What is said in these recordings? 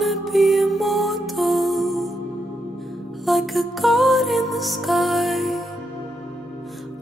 wanna be immortal, like a god in the sky.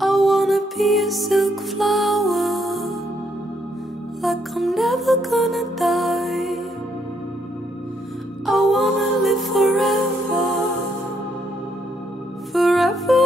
I wanna be a silk flower, like I'm never gonna die. I wanna live forever, forever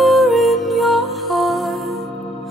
in your heart.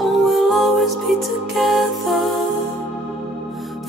And we'll always be together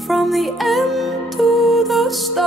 from the end to the start.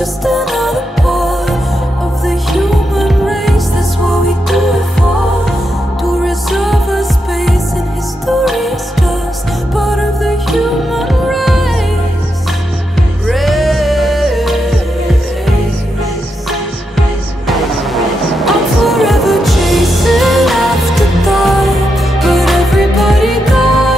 Just another